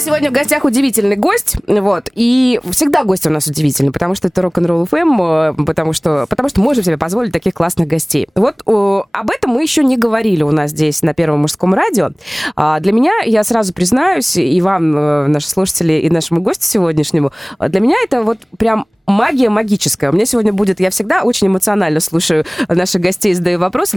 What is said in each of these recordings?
сегодня в гостях удивительный гость, вот, и всегда гости у нас удивительные, потому что это рок-н-ролл FM, э, потому что, потому что можем себе позволить таких классных гостей. Вот о, об этом мы еще не говорили у нас здесь на Первом мужском радио. А для меня, я сразу признаюсь, и вам, э, наши слушатели, и нашему гостю сегодняшнему, для меня это вот прям магия магическая. У меня сегодня будет, я всегда очень эмоционально слушаю наших гостей, задаю вопросы.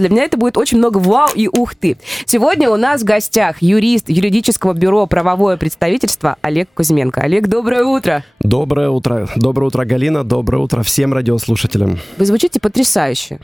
Для меня это будет очень много вау и ух ты. Сегодня у нас в гостях юрист юридического бюро правовое представительство Олег Кузьменко. Олег, доброе утро. Доброе утро. Доброе утро, Галина. Доброе утро всем радиослушателям. Вы звучите потрясающе.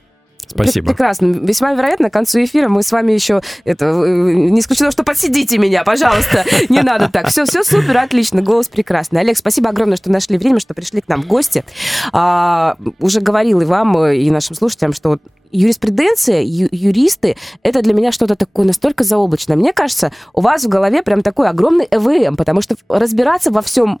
Спасибо. Прекрасно. Весьма вероятно, к концу эфира мы с вами еще... Это, э, не исключено, что подсидите меня, пожалуйста. Не надо так. Все, все супер, отлично. Голос прекрасный. Олег, спасибо огромное, что нашли время, что пришли к нам в гости. А, уже говорил и вам, и нашим слушателям, что юриспруденция, ю, юристы, это для меня что-то такое настолько заоблачное. Мне кажется, у вас в голове прям такой огромный ЭВМ, потому что разбираться во всем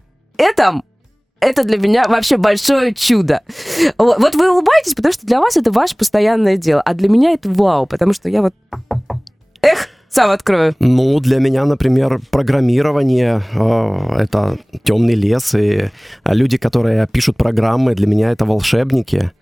этом это для меня вообще большое чудо. Вот вы улыбаетесь, потому что для вас это ваше постоянное дело, а для меня это вау, потому что я вот... Эх, сам открою. Ну, для меня, например, программирование э, это темный лес, и люди, которые пишут программы, для меня это волшебники.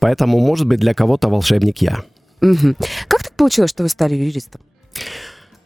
Поэтому, может быть, для кого-то волшебник я. Угу. Как так получилось, что вы стали юристом?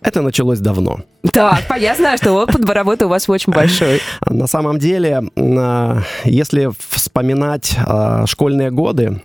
Это началось давно. Так, я знаю, что опыт работы у вас очень большой. На самом деле, а, если вспоминать а, школьные годы,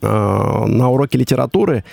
а, на уроке литературы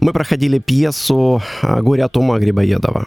мы проходили пьесу «Горе от ума» Грибоедова.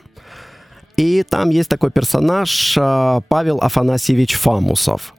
И там есть такой персонаж Павел Афанасьевич Фамусов.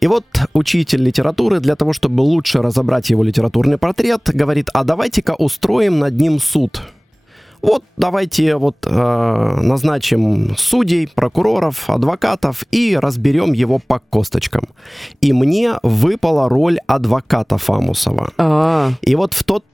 И вот учитель литературы для того, чтобы лучше разобрать его литературный портрет, говорит, а давайте-ка устроим над ним суд – вот давайте вот э, назначим судей, прокуроров, адвокатов и разберем его по косточкам. И мне выпала роль адвоката Фамусова. А-а-а. И вот в тот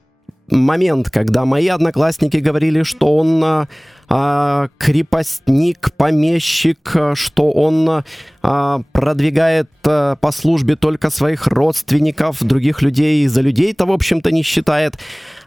момент, когда мои одноклассники говорили, что он а, крепостник, помещик, что он а, продвигает а, по службе только своих родственников, других людей за людей-то, в общем-то, не считает.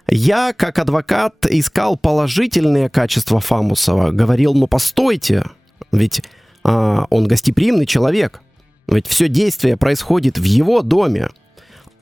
Я, как адвокат, искал положительные качества Фамусова. Говорил, ну постойте, ведь а, он гостеприимный человек. Ведь все действие происходит в его доме.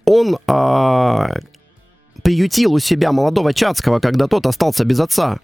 Он а, приютил у себя молодого Чацкого, когда тот остался без отца.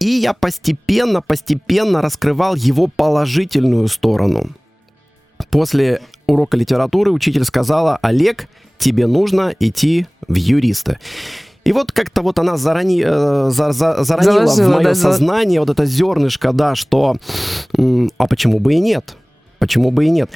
И я постепенно, постепенно раскрывал его положительную сторону. После урока литературы учитель сказала, Олег, тебе нужно идти в юристы. И вот как-то вот она зарани, э, за, за, заронила Заложила, в мое да, сознание вот это зернышко, да, что а почему бы и нет? Почему бы и нет?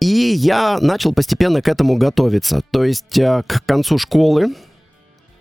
И я начал постепенно к этому готовиться. То есть э, к концу школы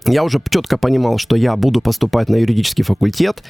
я уже четко понимал, что я буду поступать на юридический факультет.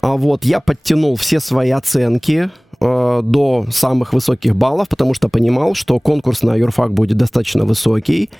А вот я подтянул все свои оценки э, до самых высоких баллов, потому что понимал, что конкурс на юрфак будет достаточно высокий,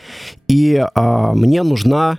и э, мне нужна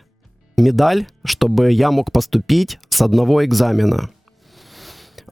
медаль, чтобы я мог поступить с одного экзамена.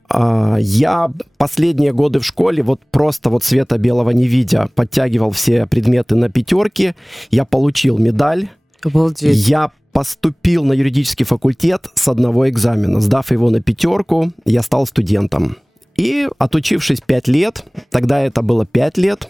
А, я последние годы в школе вот просто вот света белого не видя подтягивал все предметы на пятерки. Я получил медаль. Обалдеть. Я поступил на юридический факультет с одного экзамена. Сдав его на пятерку, я стал студентом. И отучившись 5 лет, тогда это было 5 лет,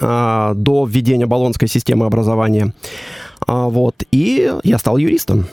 а, до введения баллонской системы образования, а, вот. И я стал юристом.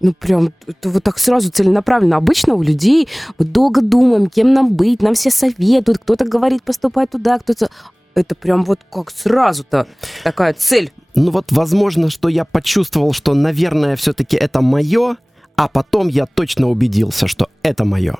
Ну, прям, это вот так сразу целенаправленно. Обычно у людей мы долго думаем, кем нам быть, нам все советуют, кто-то говорит, поступай туда, кто-то... Это прям вот как сразу-то такая цель. Ну вот, возможно, что я почувствовал, что, наверное, все-таки это мое, а потом я точно убедился, что это мое.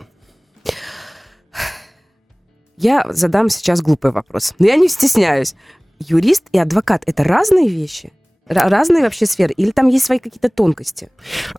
Я задам сейчас глупый вопрос. Но я не стесняюсь юрист и адвокат это разные вещи? разные вообще сферы? Или там есть свои какие-то тонкости?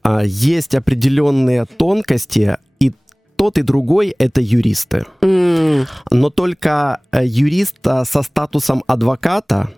А, есть определенные тонкости, и тот и другой это юристы. Mm. Но только э, юрист со статусом адвоката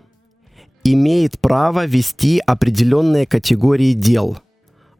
имеет право вести определенные категории дел.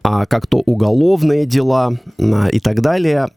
а, как то уголовные дела и так далее,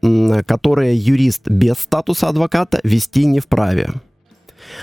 которые юрист без статуса адвоката вести не вправе.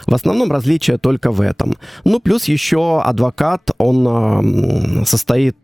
В основном различие только в этом. Ну, плюс еще адвокат, он состоит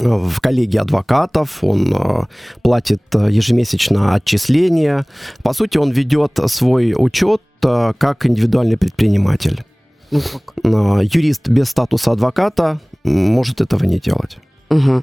в коллегии адвокатов, он э, платит э, ежемесячно отчисления. По сути, он ведет свой учет э, как индивидуальный предприниматель. Ну? Юрист без статуса адвоката может этого не делать. Угу.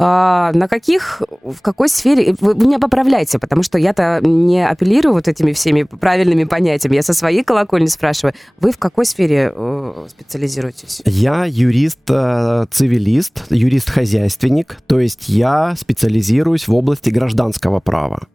А, на каких, в какой сфере... Вы, вы меня поправляйте, потому что я-то не апеллирую вот этими всеми правильными понятиями. Я со своей колокольни спрашиваю. Вы в какой сфере э, специализируетесь? Я юрист-цивилист, э, юрист-хозяйственник, то есть я специализируюсь в области гражданского права.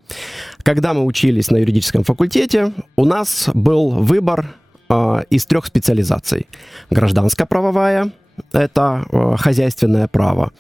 Когда мы учились на юридическом факультете, у нас был выбор э, из трех специализаций. Гражданско-правовая, это э, хозяйственное право,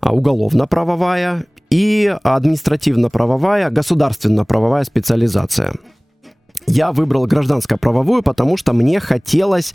а уголовно-правовая и административно-правовая, государственно-правовая специализация. Я выбрал гражданско-правовую, потому что мне хотелось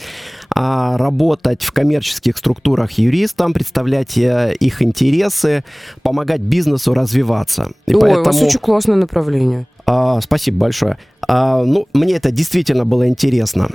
а, работать в коммерческих структурах юристом, представлять э, их интересы, помогать бизнесу развиваться. И Ой, поэтому... у вас очень классное направление. А, спасибо большое. А, ну, мне это действительно было интересно.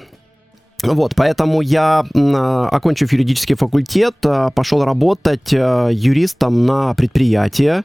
Вот, поэтому я, а, окончив юридический факультет, а, пошел работать а, юристом на предприятие,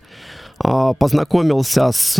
познакомился с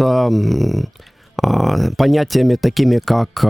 понятиями такими, как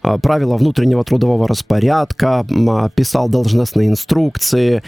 правила внутреннего трудового распорядка, писал должностные инструкции,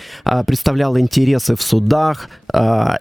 представлял интересы в судах.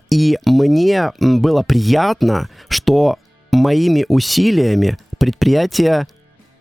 И мне было приятно, что моими усилиями предприятие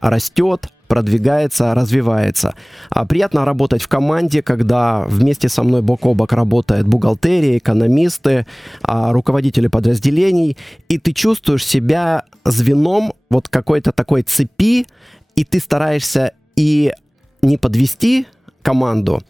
растет, продвигается, развивается. А приятно работать в команде, когда вместе со мной бок о бок работает бухгалтерия, экономисты, а, руководители подразделений, и ты чувствуешь себя звеном вот какой-то такой цепи, и ты стараешься и не подвести команду,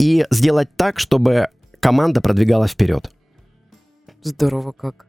и сделать так, чтобы команда продвигалась вперед. Здорово как.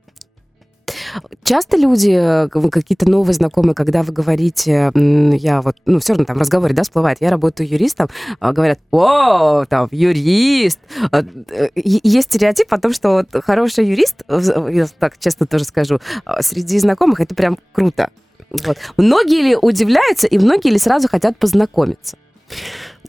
Часто люди, э, какие-то новые знакомые, когда вы говорите, я вот, ну, все равно там в разговоре, да, всплывает, я работаю юристом, а, говорят, о, там, юрист. А, э, есть стереотип о том, что вот хороший юрист, я так честно тоже скажу, а, среди знакомых это прям круто. Вот. Многие ли удивляются, и многие ли сразу хотят познакомиться?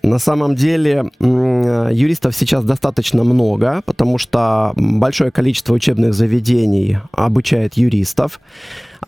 На самом деле юристов сейчас достаточно много, потому что большое количество учебных заведений обучает юристов.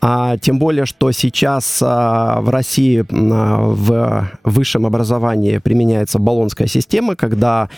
А тем более, что сейчас а, в России а, в высшем образовании применяется баллонская система, когда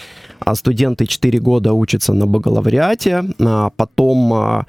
а, студенты 4 года учатся на бакалавриате, а потом а,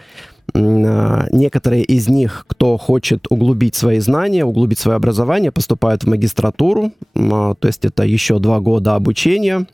некоторые из них, кто хочет углубить свои знания, углубить свое образование, поступают в магистратуру, а, то есть это еще два года обучения,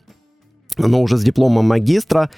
но уже с дипломом магистра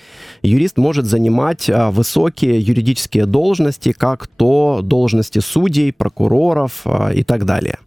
юрист может занимать а, высокие юридические должности, как то должности судей, прокуроров и так далее.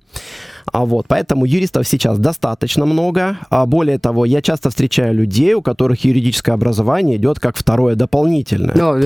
А вот, поэтому юристов сейчас достаточно много. А более того, я часто встречаю людей, у которых юридическое образование идет как второе дополнительное. No,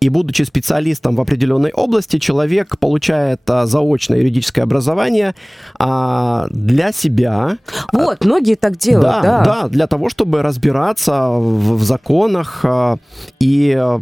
И будучи специалистом в определенной области, человек получает а, заочное юридическое образование а, для себя. Вот, а, многие так делают, да, да. Да, для того, чтобы разбираться в, в законах а, и а,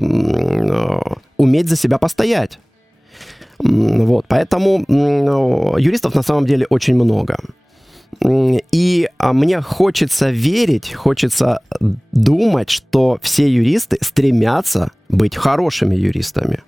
уметь за себя постоять. Вот, поэтому юристов на самом деле очень много. И а мне хочется верить, хочется думать, что все юристы стремятся быть хорошими юристами.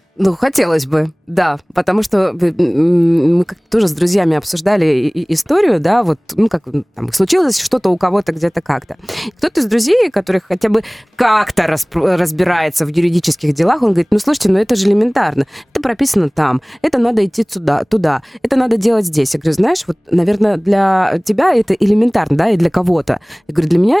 Ну, хотелось бы, да, потому что мы как тоже с друзьями обсуждали историю, да, вот, ну, как там, случилось что-то у кого-то где-то как-то. Кто-то из друзей, который хотя бы как-то разбирается в юридических делах, он говорит, ну, слушайте, ну, это же элементарно, это прописано там, это надо идти туда, туда, это надо делать здесь. Я говорю, знаешь, вот, наверное, для тебя это элементарно, да, и для кого-то. Я говорю, для меня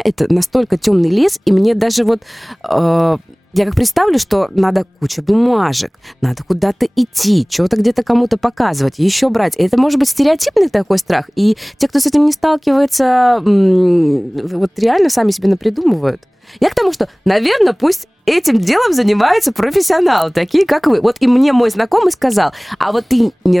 это настолько темный лес, и мне даже вот... Э, я как представлю, что надо куча бумажек, надо куда-то идти, что-то где-то кому-то показывать, еще брать. Это может быть стереотипный такой страх. И те, кто с этим не сталкивается, вот реально сами себе напридумывают. Я к тому, что, наверное, пусть этим делом занимаются профессионалы, такие как вы. Вот и мне мой знакомый сказал, а вот ты не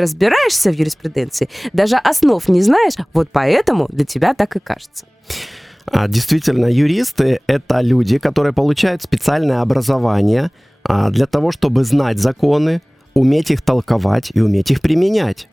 разбираешься в юриспруденции, даже основ не знаешь, вот поэтому для тебя так и кажется. А, действительно, юристы — это люди, которые получают специальное образование а, для того, чтобы знать законы, уметь их толковать и уметь их применять.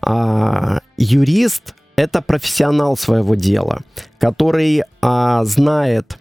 А, юрист — это профессионал своего дела, который знает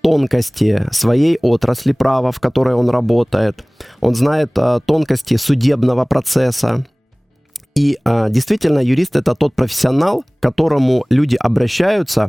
тонкости своей отрасли права, в которой он работает. Он знает тонкости судебного процесса. И а, действительно, юрист это тот профессионал, к которому люди обращаются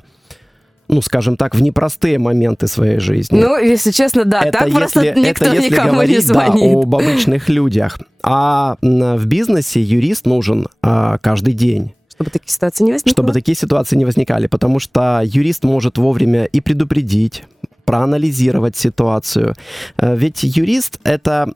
ну, скажем так, в непростые моменты своей жизни. Ну, если честно, да, это так если, просто никто это если никому говорить, не звонит. Да, об обычных людях. А в бизнесе юрист нужен а, каждый день. Чтобы такие ситуации не возникли. Чтобы такие ситуации не возникали, потому что юрист может вовремя и предупредить, проанализировать ситуацию. Э, ведь юрист — это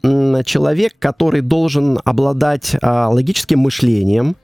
человек, который должен обладать а, логическим мышлением,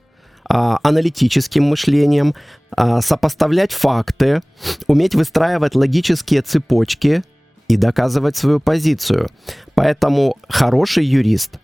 а, аналитическим мышлением, а, сопоставлять факты, уметь выстраивать логические цепочки и доказывать свою позицию. Поэтому хороший юрист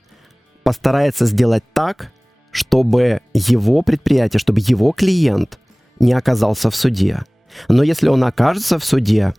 постарается сделать так, чтобы его предприятие, чтобы его клиент не оказался в суде. Но если он окажется в суде,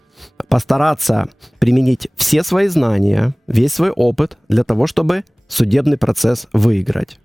постараться применить все свои знания, весь свой опыт для того, чтобы судебный процесс выиграть.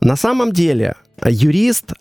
На самом деле юрист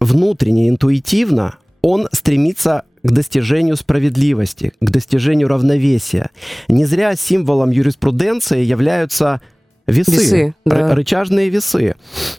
внутренне, интуитивно, он стремится к достижению справедливости, к достижению равновесия. Не зря символом юриспруденции являются весы, Весы, да. рычажные весы.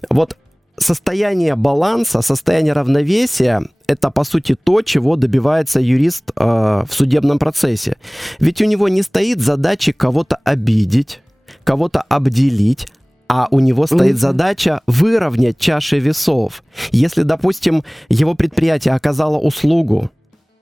Вот состояние баланса, состояние равновесия – это, по сути, то, чего добивается юрист э, в судебном процессе. Ведь у него не стоит задачи кого-то обидеть, кого-то обделить, а у него стоит mm-hmm. задача выровнять чаши весов. Если, допустим, его предприятие оказало услугу,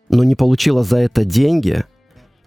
но не получило за это деньги,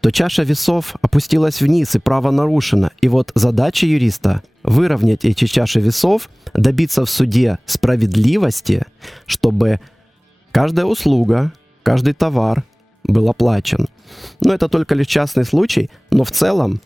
то чаша весов опустилась вниз и право нарушено. И вот задача юриста — выровнять эти чаши весов, добиться в суде справедливости, чтобы каждая услуга, каждый товар был оплачен. Но это только лишь частный случай, но в целом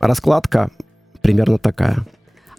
раскладка примерно такая.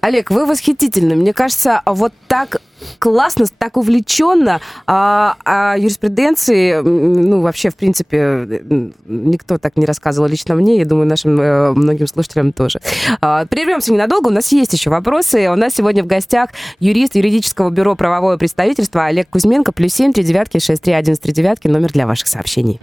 Олег, вы восхитительны. Мне кажется, вот так классно, так увлеченно а, о юриспруденции, ну, вообще, в принципе, никто так не рассказывал лично мне, я думаю, нашим э, многим слушателям тоже. А, прервемся ненадолго, у нас есть еще вопросы. У нас сегодня в гостях юрист юридического бюро правовое представительство Олег Кузьменко, плюс семь, три девятки, шесть, три, один, три девятки, номер для ваших сообщений.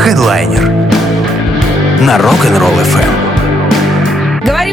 Хедлайнер на Rock'n'Roll FM.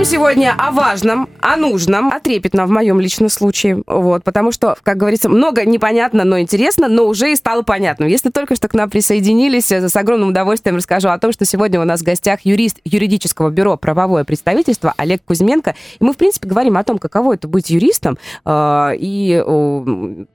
Говорим сегодня о важном, о нужном, о трепетном в моем личном случае. Вот, потому что, как говорится, много непонятно, но интересно, но уже и стало понятно. Если только что к нам присоединились, э, с огромным удовольствием расскажу о том, что сегодня у нас в гостях юрист юридического бюро «Правовое представительство» Олег Кузьменко. И мы, в принципе, говорим о том, каково это быть юристом, э, и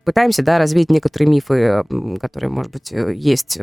пытаемся, да, развеять некоторые мифы, которые, может быть, э, есть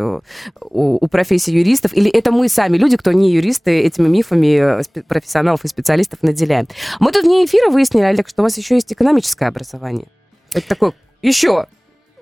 у профессии юристов. Или это мы сами, люди, кто не юристы, этими мифами профессионалов и специалистов наделяем. Мы тут вне эфира выяснили, Олег, что у вас еще есть экономическое образование. Это такое еще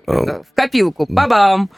в копилку. Бабам!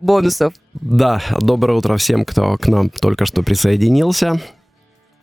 Бонусов. Да, доброе утро всем, кто к нам только что присоединился.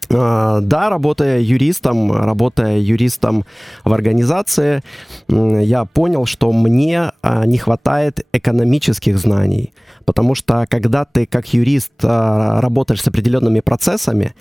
А, да, работая юристом, работая юристом в организации, я понял, что мне а, не хватает экономических знаний. Потому что когда ты как юрист а, работаешь с определенными процессами,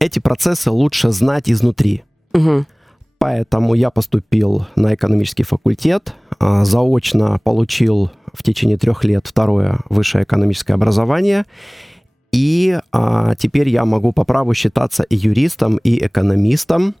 эти процессы лучше знать изнутри. Угу. Поэтому я поступил на экономический факультет, заочно получил в течение трех лет второе высшее экономическое образование и а, теперь я могу по праву считаться и юристом, и экономистом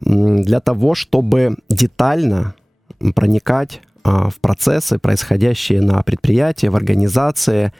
для того, чтобы детально проникать а, в процессы, происходящие на предприятии, в организации,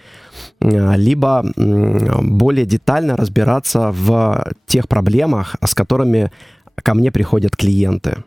а, либо более детально разбираться в тех проблемах, с которыми ко мне приходят клиенты.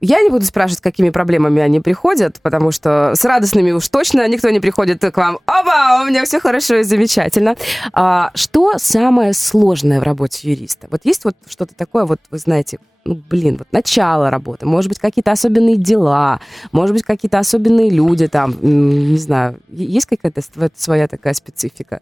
Я не буду спрашивать, какими проблемами они приходят, потому что с радостными уж точно никто не приходит к вам. Оба, у меня все хорошо и замечательно. А, что самое сложное в работе юриста? Вот есть вот что-то такое, вот вы знаете, ну, блин, вот начало работы, может быть, какие-то особенные дела, может быть, какие-то особенные люди там, не знаю, есть какая-то своя такая специфика?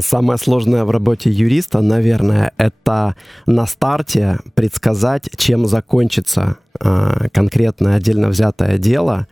Самое сложное в работе юриста, наверное, это на старте предсказать, чем закончится э, конкретное отдельно взятое дело,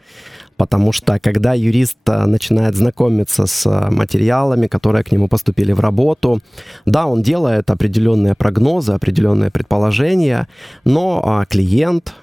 Потому что когда юрист а, начинает знакомиться с а, материалами, которые к нему поступили в работу, да, он делает определенные прогнозы, определенные предположения, но а, клиент,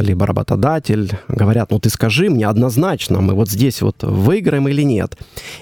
либо работодатель говорят, ну ты скажи мне однозначно, мы вот здесь вот выиграем или нет.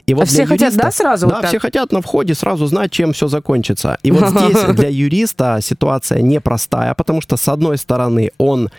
И вот а все юриста, хотят, да, сразу? Да, вот все хотят на входе сразу знать, чем все закончится. И вот здесь для юриста ситуация непростая, потому что, с одной стороны, он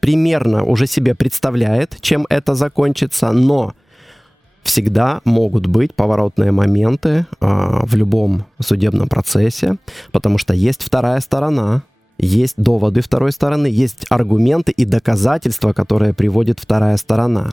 примерно уже себе представляет, чем это закончится, но всегда могут быть поворотные моменты э, в любом судебном процессе, потому что есть вторая сторона, есть доводы второй стороны, есть аргументы и доказательства, которые приводит вторая сторона.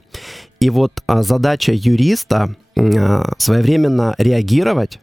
И вот а, задача юриста а, своевременно реагировать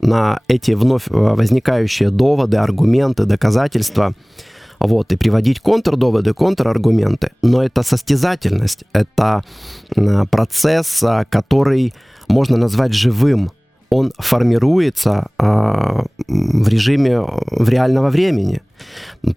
на эти вновь возникающие доводы, аргументы, доказательства, вот, и приводить контрдоводы, контраргументы. Но это состязательность, это процесс, а, который можно назвать живым. Он формируется э, в режиме в реального времени.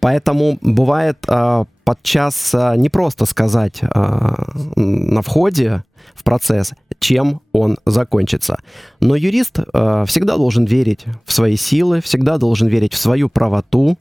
Поэтому бывает э, подчас э, не просто сказать э, на входе в процесс, чем он закончится. Но юрист э, всегда должен верить в свои силы, всегда должен верить в свою правоту,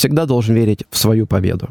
всегда должен верить в свою победу.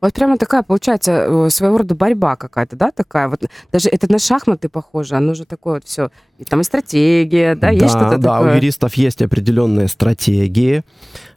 Вот прямо такая, получается, э, своего рода борьба какая-то, да, такая. Вот даже это на шахматы похоже, оно же такое вот все. И там и стратегия, да, да есть что-то да, такое? у юристов есть определенные стратегии.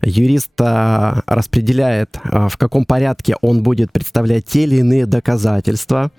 Юрист а, распределяет, а, в каком порядке он будет представлять те или иные доказательства,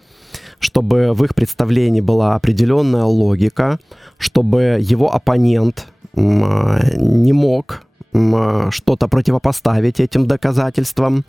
чтобы в их представлении была определенная логика, чтобы его оппонент а, не мог что-то противопоставить этим доказательствам.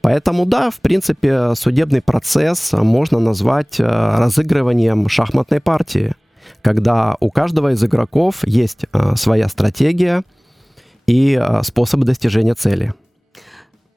Поэтому да, в принципе, судебный процесс можно назвать э, разыгрыванием шахматной партии, когда у каждого из игроков есть э, своя стратегия и э, способы достижения цели.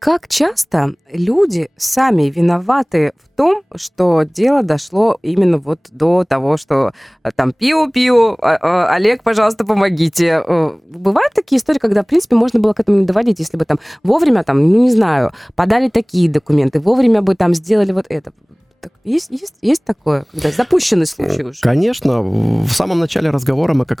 Как часто люди сами виноваты в том, что дело дошло именно вот до того, что э, там пиу-пиу, а, а, Олег, пожалуйста, помогите. Э, бывают такие истории, когда, в принципе, можно было к этому не доводить, если бы там вовремя, там, ну, не знаю, подали такие документы, вовремя бы там сделали вот это. Так, есть, есть, есть такое, когда запущенный случай уже? Конечно. В самом начале разговора мы как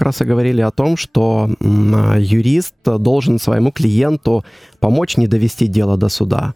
раз и говорили о том, что юрист должен своему клиенту помочь не довести дело до суда.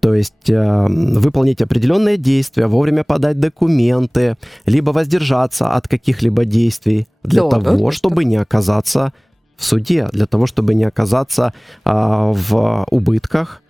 То есть э, выполнить определенные действия, вовремя подать документы, либо воздержаться от каких-либо действий для да, того, да, чтобы не оказаться в суде, для того, чтобы не оказаться э, в убытках,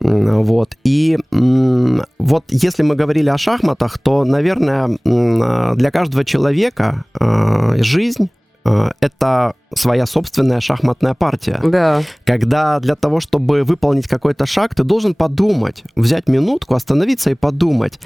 вот. И вот если мы говорили о шахматах, то, наверное, для каждого человека э, жизнь э, это своя собственная шахматная партия. Да. Когда для того, чтобы выполнить какой-то шаг, ты должен подумать, взять минутку, остановиться и подумать,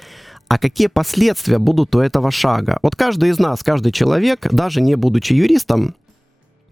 а какие последствия будут у этого шага. Вот каждый из нас, каждый человек, даже не будучи юристом,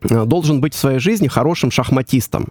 должен быть в своей жизни хорошим шахматистом.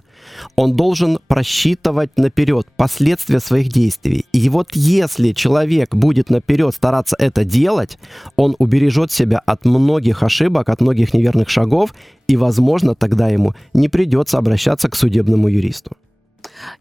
Он должен просчитывать наперед последствия своих действий. И вот если человек будет наперед стараться это делать, он убережет себя от многих ошибок, от многих неверных шагов, и, возможно, тогда ему не придется обращаться к судебному юристу.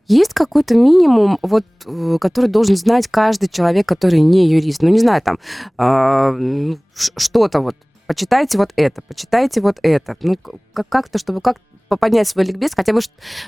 Есть какой-то минимум, вот, э, который должен знать каждый человек, который не юрист. Ну, не знаю, там, э, что-то вот почитайте вот это, почитайте вот это. Ну, как-то, чтобы как поднять свой ликбез, хотя бы,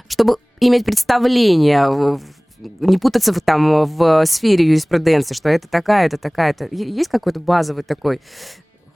чтобы иметь представление, не путаться в, там в сфере юриспруденции, что это такая, это такая. Это... Есть какой-то базовый такой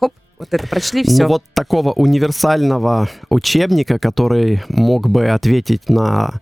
хоп, вот это прочли, все. Ну, вот такого универсального учебника, который мог бы ответить на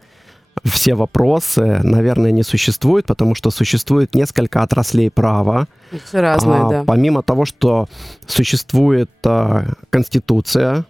все вопросы, наверное, не существует, потому что существует несколько отраслей права. Все разное, а, да. Помимо того, что существует а, Конституция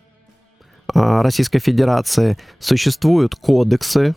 а, Российской Федерации, существуют кодексы,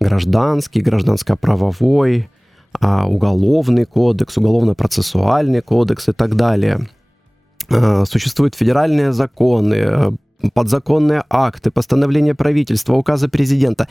гражданский, гражданско-правовой, а, уголовный кодекс, уголовно-процессуальный кодекс и так далее. А, существуют федеральные законы, подзаконные акты, постановления правительства, указы президента.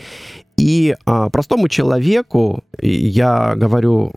И а, простому человеку, я говорю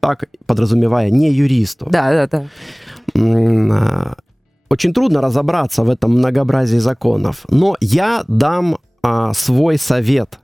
так, подразумевая, не юристу. Да, да, да. А, очень трудно разобраться в этом многообразии законов. Но я дам а, свой совет,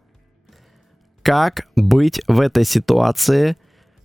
как быть в этой ситуации,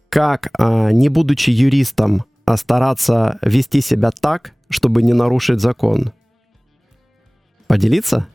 как, а, не будучи юристом, а, стараться вести себя так, чтобы не нарушить закон. Поделиться?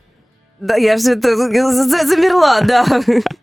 Да, я же это замерла, да.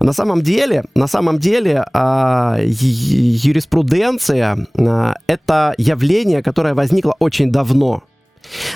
На самом деле, на самом деле а, юриспруденция а, это явление, которое возникло очень давно.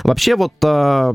Вообще вот а,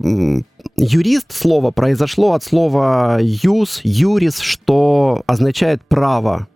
юрист слово произошло от слова юс, юрис, что означает право.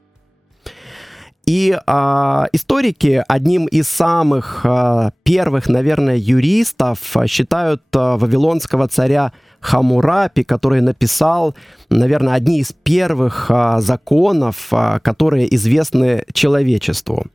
И а, историки одним из самых а, первых, наверное, юристов считают а, вавилонского царя Хамурапи, который написал, наверное, одни из первых а, законов, а, которые известны человечеству.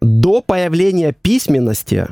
До появления письменности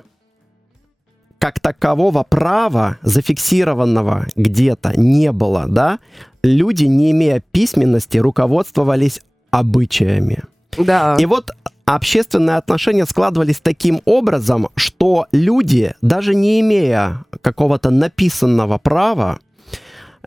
как такового права, зафиксированного где-то, не было, да? Люди, не имея письменности, руководствовались обычаями. Да. И вот общественные отношения складывались таким образом, что люди, даже не имея какого-то написанного права,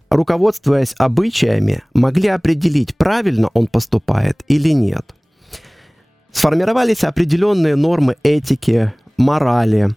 руководствуясь обычаями, могли определить, правильно он поступает или нет. Сформировались определенные нормы этики, морали,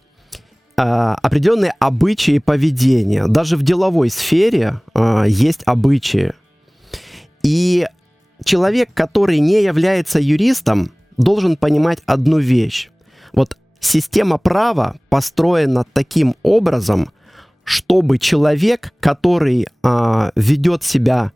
а, определенные обычаи поведения. Даже в деловой сфере а, есть обычаи. И человек, который не является юристом, должен понимать одну вещь. Вот система права построена таким образом, чтобы человек, который а, ведет себя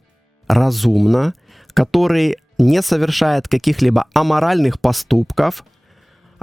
разумно, который не совершает каких-либо аморальных поступков,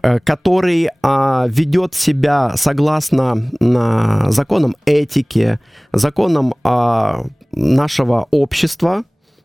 э, который а, ведет себя согласно а, законам этики, законам а, нашего общества,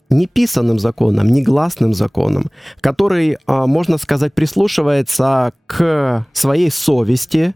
неписанным законом, негласным законом, который, а, можно сказать, прислушивается к своей совести,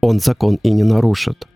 он закон и не нарушит.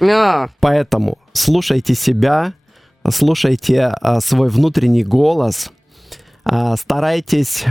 А. Поэтому слушайте себя, слушайте а, свой внутренний голос, а, старайтесь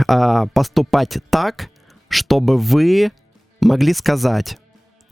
поступать так, чтобы вы могли сказать,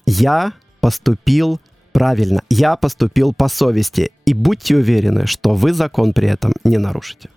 я поступил правильно, я поступил по совести. И будьте уверены, что вы закон при этом не нарушите.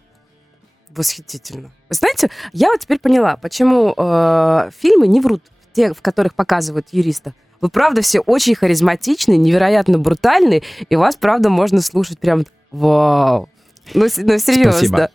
Восхитительно. Вы знаете, я вот теперь поняла, почему э, фильмы не врут, те, в которых показывают юриста. Вы правда все очень харизматичны, невероятно брутальны, и вас правда можно слушать прям вау. Ну, ну серьезно. Спасибо.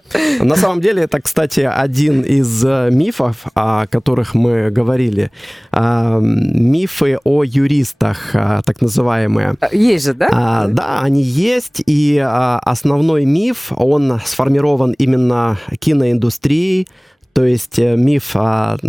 На самом деле, это, кстати, один из э, мифов, о которых мы говорили. А, мифы о юристах, а, так называемые. А, есть же, да? А, да, они есть, и основной миф, он сформирован именно киноиндустрией, то есть э, миф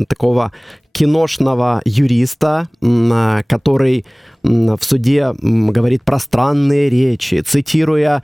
такого киношного юриста, который в суде говорит пространные речи, цитируя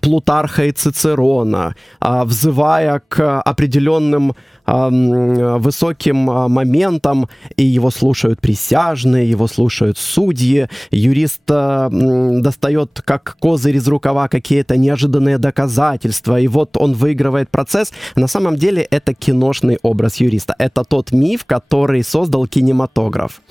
Плутарха и Цицерона, а, взывая к определенным высоким а, моментам, и его слушают присяжные, его слушают судьи, юрист достает как козырь из рукава какие-то неожиданные доказательства, и вот он выигрывает процесс. На самом деле это киношный образ юриста. Это тот миф, который создал кинематограф.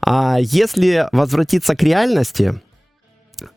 А если возвратиться к реальности,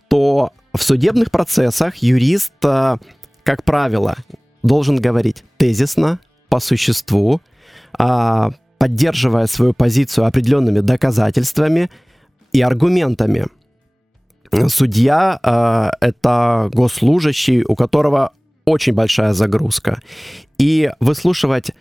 то в судебных процессах юрист, э, как правило, должен говорить тезисно, по существу, а, поддерживая свою позицию определенными доказательствами и аргументами. Судья э, это госслужащий, у которого очень большая загрузка. И выслушивать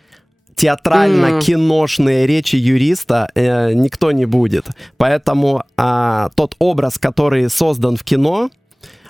театрально-киношные речи юриста э, никто не будет. Поэтому э, тот образ, который создан в кино,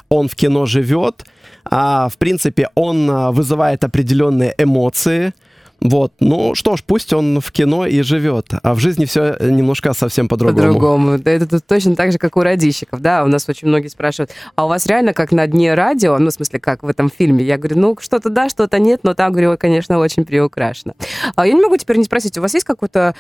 он в кино живет. А, в принципе, он а, вызывает определенные эмоции, вот, ну что ж, пусть он в кино и живет, а в жизни все немножко совсем по-другому. По-другому. Да, это точно так же, как у радищиков, да, у нас очень многие спрашивают, а у вас реально как на дне радио, ну, в смысле, как в этом фильме? Я говорю, ну, что-то да, что-то нет, но там, говорю, конечно, очень приукрашено. А я не могу теперь не спросить, у вас есть какой-то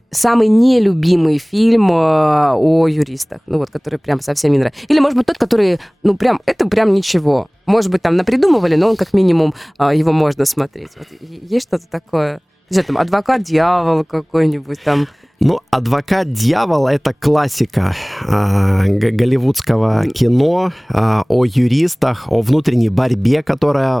самый нелюбимый фильм э, о юристах, ну, вот, который прям совсем не нравится? Или, может быть, тот, который, ну, прям, это прям ничего, может быть, там напридумывали, но он как минимум а, его можно смотреть. Вот, есть что-то такое? Знаю, там, адвокат дьявола какой-нибудь там. Ну, адвокат дьявола это классика э, голливудского кино э, о юристах, о внутренней борьбе, которая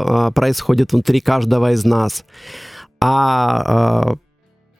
э, происходит внутри каждого из нас. А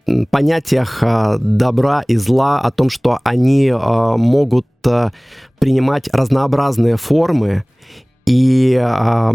э, понятиях э, добра и зла, о том, что они э, могут э, принимать разнообразные формы. И э,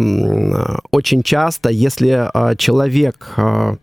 очень часто, если э, человек э,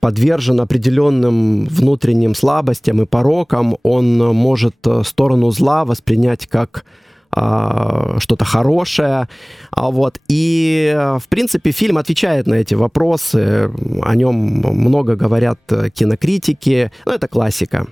подвержен определенным внутренним слабостям и порокам, он может сторону зла воспринять как а, что-то хорошее. Вот. И, в принципе, фильм отвечает на эти вопросы. О нем много говорят кинокритики. Ну, это классика.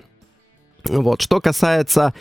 Вот. Что касается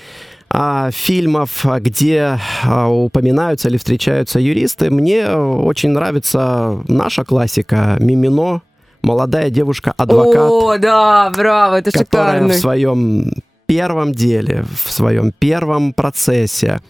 а, фильмов, где а, упоминаются или встречаются юристы, мне очень нравится наша классика «Мимино», молодая девушка-адвокат. О, да, браво, это которая в своем первом деле, в своем первом процессе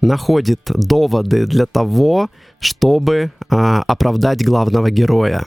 находит доводы для того, чтобы а, оправдать главного героя.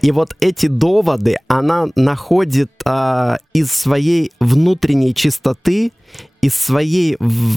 И вот эти доводы она находит а, из своей внутренней чистоты, из, своей,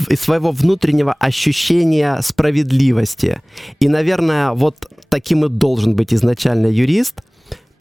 из своего внутреннего ощущения справедливости. И, наверное, вот таким и должен быть изначально юрист –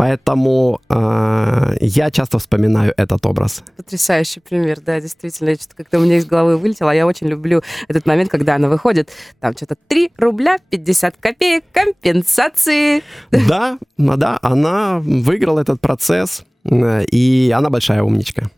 Поэтому э, я часто вспоминаю этот образ. Потрясающий пример, да, действительно. Что-то как-то у меня из головы вылетело. А я очень люблю этот момент, когда она выходит, там что-то 3 рубля 50 копеек компенсации. Да, да, она выиграла этот процесс, и она большая умничка.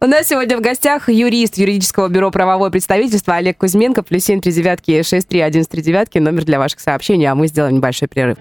У нас сегодня в гостях юрист юридического бюро правовое представительство Олег Кузьменко, плюс 7 3 девятки 6 3 1 3 девятки, номер для ваших сообщений, а мы сделаем небольшой перерыв.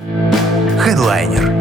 Хедлайнер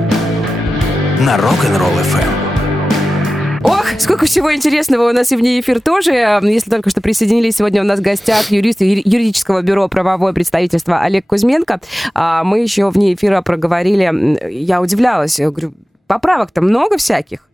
на Rock'n'Roll FM. Ох, сколько всего интересного у нас и вне эфир тоже. Если только что присоединились, сегодня у нас в гостях юрист юридического бюро правовое представительство Олег Кузьменко. А мы еще вне эфира проговорили, я удивлялась, говорю, поправок-то много всяких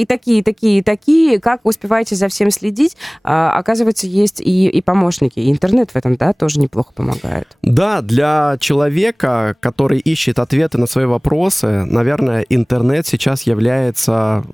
и такие, такие, и такие, как успеваете за всем следить, а, оказывается, есть и, и помощники. И интернет в этом, да, тоже неплохо помогает. Да, для человека, который ищет ответы на свои вопросы, наверное, интернет сейчас является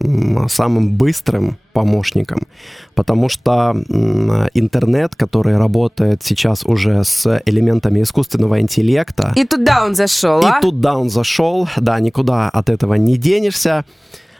самым быстрым помощником, потому что интернет, который работает сейчас уже с элементами искусственного интеллекта... И туда он зашел, И а? туда он зашел, да, никуда от этого не денешься.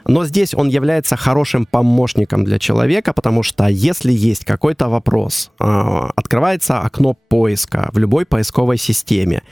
Но здесь он является хорошим помощником для человека, потому что если есть какой-то вопрос, а, открывается окно поиска в любой поисковой системе,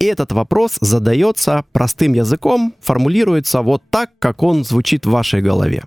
и этот вопрос задается простым языком, формулируется вот так, как он звучит в вашей голове.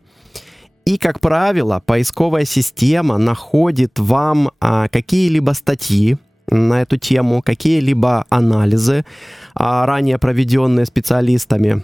И, как правило, поисковая система находит вам а, какие-либо статьи на эту тему, какие-либо анализы, а, ранее проведенные специалистами,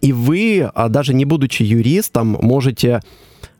и вы, а даже не будучи юристом, можете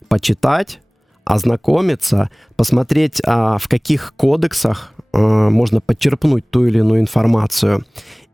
почитать, ознакомиться, посмотреть, а, в каких кодексах а, можно подчерпнуть ту или иную информацию.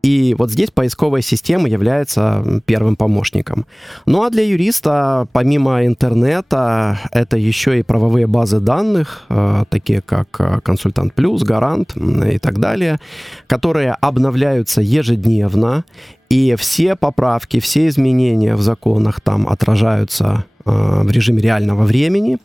И вот здесь поисковая система является первым помощником. Ну а для юриста, помимо интернета, это еще и правовые базы данных, э, такие как э, Консультант Плюс, Гарант и так далее, которые обновляются ежедневно. И все поправки, все изменения в законах там отражаются в режиме реального времени.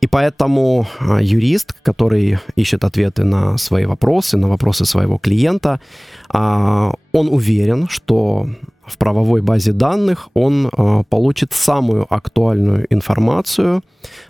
И поэтому юрист, который ищет ответы на свои вопросы, на вопросы своего клиента, а, он уверен, что в правовой базе данных он э, получит самую актуальную информацию,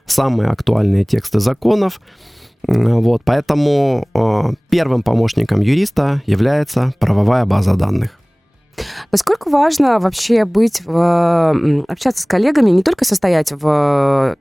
самые актуальные тексты законов. Вот, поэтому э, первым помощником юриста является правовая база данных. Насколько важно вообще быть в, общаться с коллегами, не только состоять в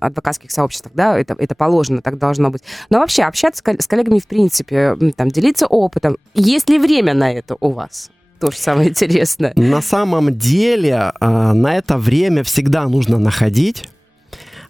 адвокатских сообществах, да, это, это положено, так должно быть, но вообще общаться с коллегами в принципе, там, делиться опытом. Есть ли время на это у вас? Тоже самое интересное. На самом деле а, на это время всегда нужно находить.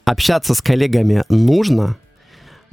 Общаться с коллегами нужно,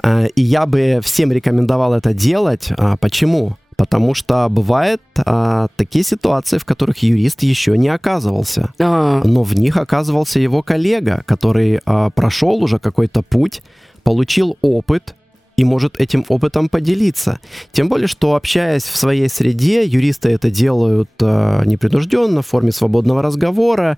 а, и я бы всем рекомендовал это делать. А, почему? Потому что бывают а, такие ситуации, в которых юрист еще не оказывался, а. но в них оказывался его коллега, который а, прошел уже какой-то путь, получил опыт и может этим опытом поделиться. Тем более, что общаясь в своей среде, юристы это делают а, непринужденно, в форме свободного разговора,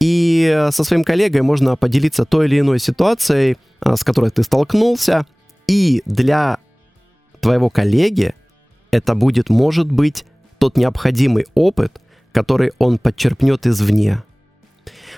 и со своим коллегой можно поделиться той или иной ситуацией, а, с которой ты столкнулся, и для твоего коллеги это будет, может быть, тот необходимый опыт, который он подчерпнет извне.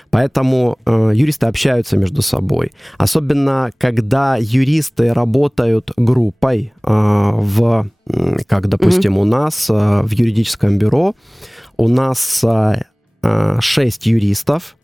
Поэтому э, юристы общаются между собой. Особенно, когда юристы работают группой э, в, как, допустим, mm-hmm. у нас э, в юридическом бюро, у нас э, э, 6 юристов,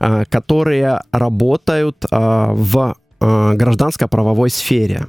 э, которые работают э, в э, гражданско-правовой сфере.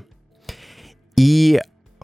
И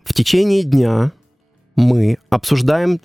в течение дня мы обсуждаем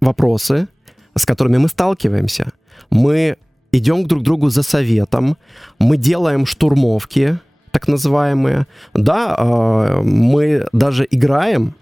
вопросы, с которыми мы сталкиваемся. Мы идем друг к другу за советом, мы делаем штурмовки, так называемые. Да, э, мы даже играем.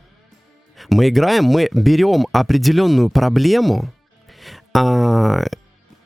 Мы играем, мы берем определенную проблему, э,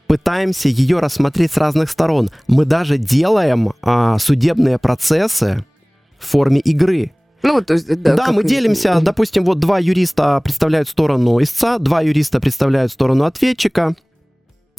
пытаемся ее рассмотреть с разных сторон. Мы даже делаем э, судебные процессы в форме игры. Ну, то есть, да, да мы делимся, допустим, вот два юриста представляют сторону истца, два юриста представляют сторону ответчика,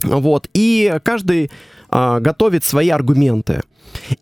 вот, и каждый а, готовит свои аргументы.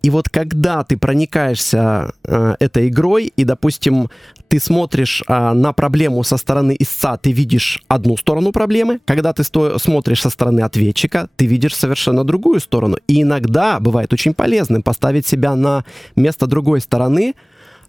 И вот когда ты проникаешься э, этой игрой, и, допустим, ты смотришь э, на проблему со стороны истца, ты видишь одну сторону проблемы, когда ты сто- смотришь со стороны ответчика, ты видишь совершенно другую сторону. И иногда бывает очень полезным поставить себя на место другой стороны,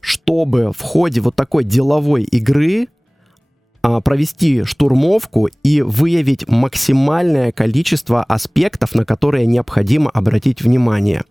чтобы в ходе вот такой деловой игры а, провести штурмовку и выявить максимальное количество аспектов, на которые необходимо обратить внимание.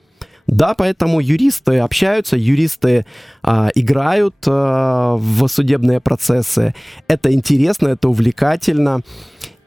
Да, поэтому юристы общаются, юристы а, играют а, в судебные процессы. Это интересно, это увлекательно.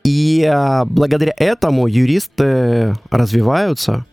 И а, благодаря этому юристы развиваются.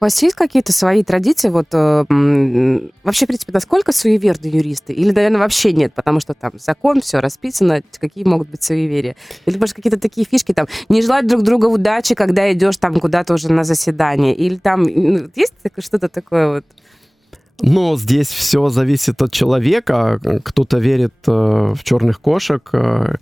У вас есть какие-то свои традиции? Вот э, вообще, в принципе, насколько суеверны юристы? Или, наверное, вообще нет, потому что там закон, все расписано, какие могут быть суеверия? Или, может, какие-то такие фишки, там, не желать друг друга удачи, когда идешь там куда-то уже на заседание? Или там ну, есть что-то такое вот? Ну, здесь все зависит от человека. Кто-то верит э, в черных кошек, э,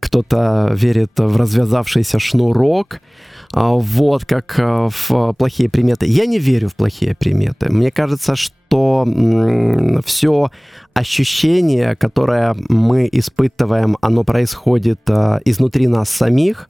кто-то верит в развязавшийся шнурок. А, вот, как э, в плохие приметы. Я не верю в плохие приметы. Мне кажется, что все ощущение, которое мы испытываем, оно происходит э, изнутри нас самих,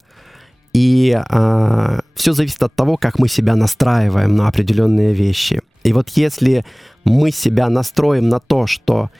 и э, все зависит от того, как мы себя настраиваем на определенные вещи. И вот если мы себя настроим на то, что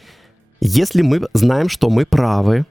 если мы знаем, что мы правы,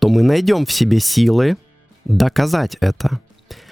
то мы найдем в себе силы доказать это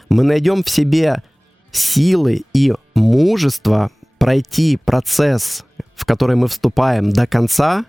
мы найдем в себе силы и мужество пройти процесс, в который мы вступаем до конца,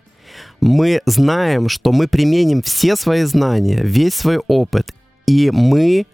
мы знаем, что мы применим все свои знания, весь свой опыт, и мы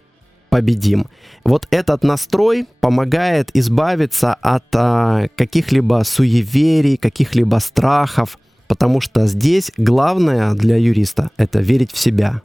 победим. Вот этот настрой помогает избавиться от а, каких-либо суеверий, каких-либо страхов, потому что здесь главное для юриста это верить в себя.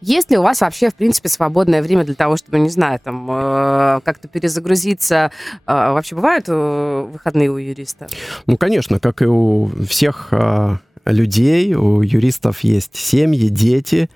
Есть ли у вас вообще, в принципе, свободное время для того, чтобы, не знаю, там, э, как-то перезагрузиться? Э, вообще бывают э, выходные у юриста? Ну, конечно, как и у всех э, людей, у юристов есть семьи, дети,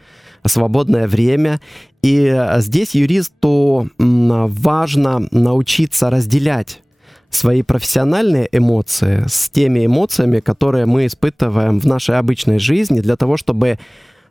свободное время. И здесь юристу важно научиться разделять свои профессиональные эмоции с теми эмоциями, которые мы испытываем в нашей обычной жизни, для того, чтобы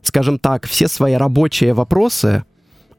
скажем так, все свои рабочие вопросы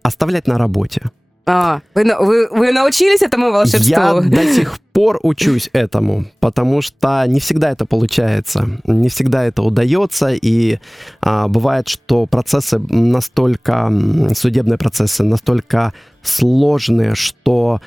оставлять на работе. А, вы, вы, вы научились этому волшебству? Я до сих пор учусь этому, потому что не всегда это получается, не всегда это удается, и а, бывает, что процессы настолько, судебные процессы настолько сложные, что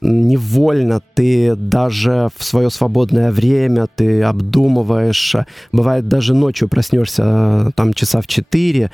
невольно ты даже в свое свободное время ты обдумываешь, бывает даже ночью проснешься э, там часа в 4,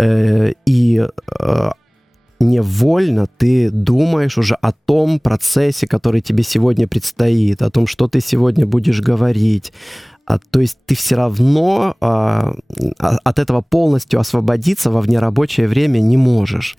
э, и э, невольно ты думаешь уже о том процессе, который тебе сегодня предстоит, о том, что ты сегодня будешь говорить, а, то есть ты все равно а, а, от этого полностью освободиться во внерабочее время не можешь.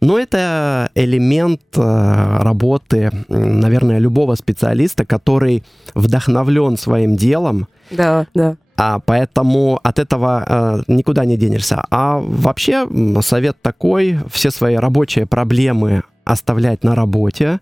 Но это элемент а, работы, наверное, любого специалиста, который вдохновлен своим делом. Да, да. А поэтому от этого а, никуда не денешься. А вообще совет такой: все свои рабочие проблемы оставлять на работе,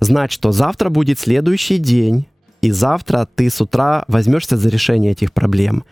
знать, что завтра будет следующий день, и завтра ты с утра возьмешься за решение этих проблем.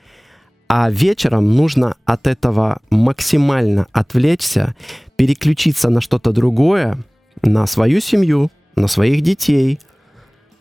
А вечером нужно от этого максимально отвлечься, переключиться на что-то другое, на свою семью, на своих детей,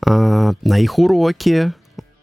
а, на их уроки.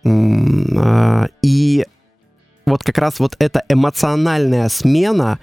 А, и вот как раз вот эта эмоциональная смена,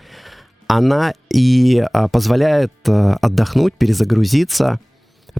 она и а, позволяет отдохнуть, перезагрузиться,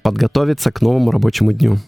подготовиться к новому рабочему дню.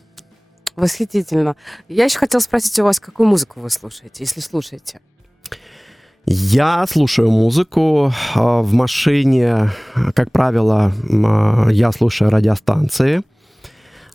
Восхитительно. Я еще хотела спросить у вас, какую музыку вы слушаете, если слушаете? Я слушаю музыку в машине, как правило, я слушаю радиостанции.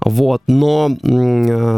Вот, но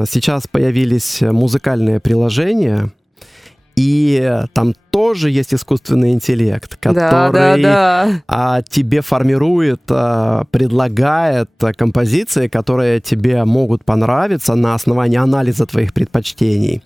сейчас появились музыкальные приложения, и там тоже есть искусственный интеллект, который да, да, да. тебе формирует, а, предлагает композиции, которые тебе могут понравиться на основании анализа твоих предпочтений.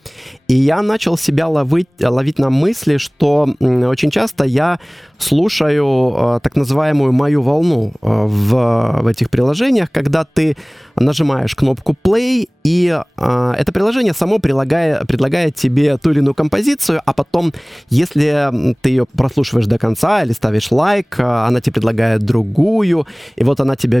И я начал себя ловить, ловить на мысли, что очень часто я слушаю а, так называемую мою волну а, в, в этих приложениях, когда ты нажимаешь кнопку play, и это приложение само предлагает, предлагает тебе ту или иную композицию, а потом если ты ее прослушиваешь до конца или ставишь лайк, э, она тебе предлагает другую, и вот она тебя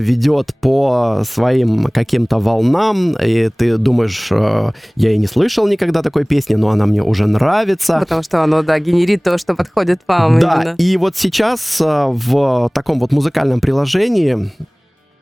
ведет по своим каким-то волнам, и ты думаешь, э, я и не слышал никогда такой песни, но она мне уже нравится. Потому что оно, да, генерит то, что подходит вам. Да, именно. и вот сейчас э, в таком вот музыкальном приложении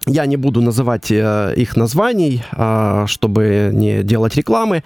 я не буду называть их названий, чтобы не делать рекламы.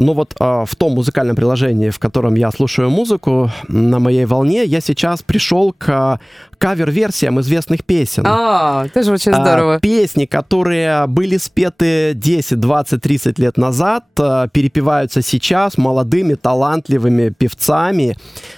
Но вот э, в том музыкальном приложении, в котором я слушаю музыку на моей волне, я сейчас пришел к кавер-версиям известных песен. А, тоже очень здорово. А, песни, которые были спеты 10, 20, 30 лет назад, а, перепеваются сейчас молодыми, талантливыми певцами,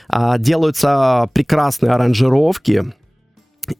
а, делаются прекрасные аранжировки.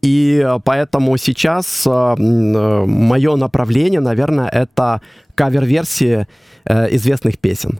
И поэтому сейчас э, мое направление, наверное, это кавер-версии э, известных песен.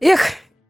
Эх,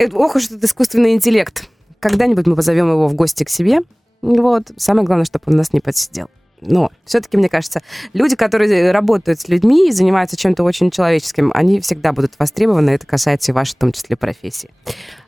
э, ох уж этот искусственный интеллект. Когда-нибудь мы позовем его в гости к себе. Вот. Самое главное, чтобы он нас не подсидел. Но все-таки, мне кажется, люди, которые работают с людьми и занимаются чем-то очень человеческим, они всегда будут востребованы. Это касается и вашей, в том числе, профессии.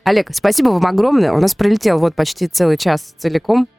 Олег, спасибо вам огромное. У нас пролетел вот почти целый час целиком.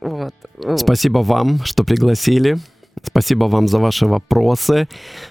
Вот. Спасибо вам, что пригласили. Спасибо вам за ваши вопросы.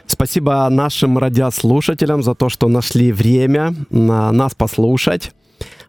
Спасибо нашим радиослушателям за то, что нашли время на нас послушать.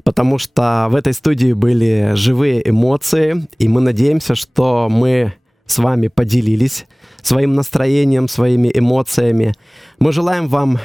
Потому что в этой студии были живые эмоции, и мы надеемся, что мы с вами поделились своим настроением, своими эмоциями. Мы желаем вам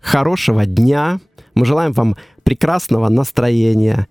хорошего дня, мы желаем вам прекрасного настроения.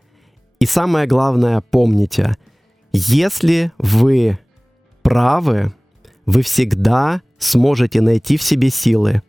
И самое главное, помните, если вы правы, вы всегда сможете найти в себе силы,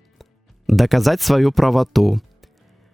доказать свою правоту,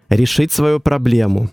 решить свою проблему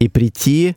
и прийти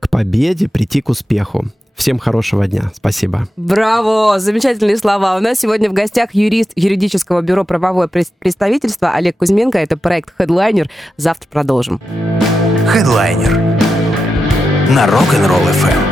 к победе, прийти к успеху. Всем хорошего дня. Спасибо. Браво! Замечательные слова. У нас сегодня в гостях юрист юридического бюро правовое представительство Олег Кузьменко. Это проект Headliner. Завтра продолжим. Headliner на Rock'n'Roll FM.